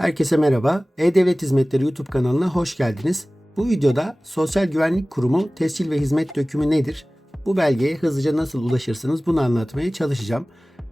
Herkese merhaba. E-Devlet Hizmetleri YouTube kanalına hoş geldiniz. Bu videoda Sosyal Güvenlik Kurumu tescil ve hizmet dökümü nedir? Bu belgeye hızlıca nasıl ulaşırsınız bunu anlatmaya çalışacağım.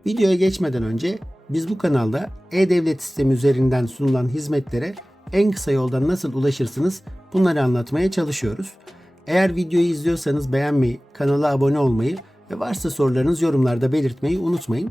Videoya geçmeden önce biz bu kanalda E-Devlet sistemi üzerinden sunulan hizmetlere en kısa yoldan nasıl ulaşırsınız bunları anlatmaya çalışıyoruz. Eğer videoyu izliyorsanız beğenmeyi, kanala abone olmayı ve varsa sorularınız yorumlarda belirtmeyi unutmayın.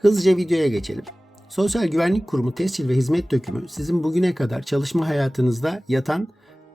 Hızlıca videoya geçelim. Sosyal Güvenlik Kurumu tescil ve hizmet dökümü sizin bugüne kadar çalışma hayatınızda yatan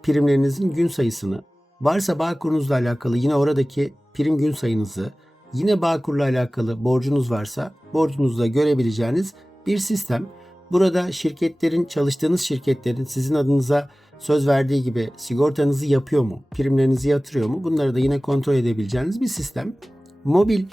primlerinizin gün sayısını, varsa Bağkur'unuzla alakalı yine oradaki prim gün sayınızı, yine Bağkur'la alakalı borcunuz varsa borcunuzda görebileceğiniz bir sistem. Burada şirketlerin, çalıştığınız şirketlerin sizin adınıza söz verdiği gibi sigortanızı yapıyor mu, primlerinizi yatırıyor mu bunları da yine kontrol edebileceğiniz bir sistem. Mobil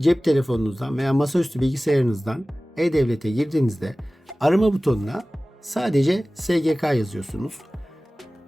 cep telefonunuzdan veya masaüstü bilgisayarınızdan e-Devlet'e girdiğinizde arama butonuna sadece SGK yazıyorsunuz.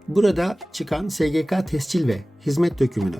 Burada çıkan SGK tescil ve hizmet dökümünü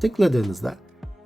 tıkladığınızda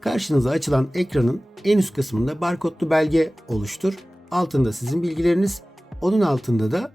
karşınıza açılan ekranın en üst kısmında barkodlu belge oluştur. Altında sizin bilgileriniz, onun altında da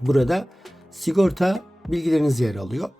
burada sigorta bilgileriniz yer alıyor.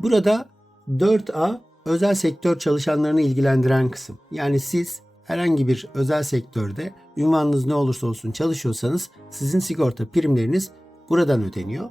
Burada 4A özel sektör çalışanlarını ilgilendiren kısım. Yani siz herhangi bir özel sektörde ünvanınız ne olursa olsun çalışıyorsanız sizin sigorta primleriniz buradan ödeniyor.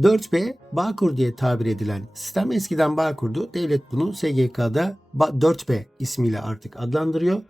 4B Bağkur diye tabir edilen sistem eskiden Bağkur'du. Devlet bunu SGK'da 4B ismiyle artık adlandırıyor.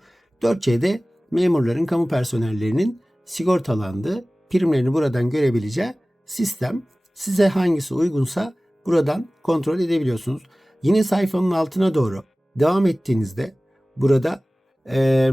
4C'de memurların, kamu personellerinin sigortalandığı, primlerini buradan görebileceği sistem. Size hangisi uygunsa buradan kontrol edebiliyorsunuz. Yine sayfanın altına doğru devam ettiğinizde burada e,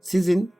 sizin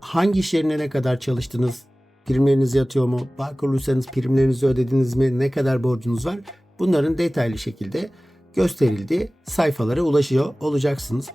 hangi iş yerine ne kadar çalıştınız, primleriniz yatıyor mu, Bağkurluysanız primlerinizi ödediniz mi, ne kadar borcunuz var bunların detaylı şekilde gösterildiği sayfalara ulaşıyor olacaksınız.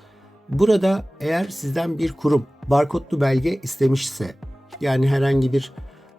Burada eğer sizden bir kurum barkodlu belge istemişse yani herhangi bir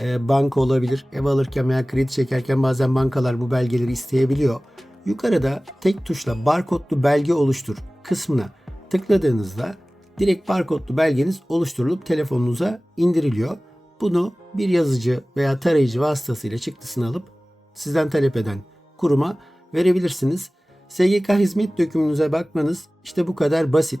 e, banka olabilir, ev alırken veya kredi çekerken bazen bankalar bu belgeleri isteyebiliyor. Yukarıda tek tuşla barkodlu belge oluştur kısmına tıkladığınızda direkt barkodlu belgeniz oluşturulup telefonunuza indiriliyor. Bunu bir yazıcı veya tarayıcı vasıtasıyla çıktısını alıp sizden talep eden kuruma verebilirsiniz. SGK hizmet dökümünüze bakmanız işte bu kadar basit.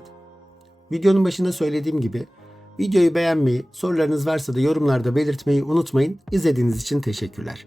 Videonun başında söylediğim gibi videoyu beğenmeyi, sorularınız varsa da yorumlarda belirtmeyi unutmayın. İzlediğiniz için teşekkürler.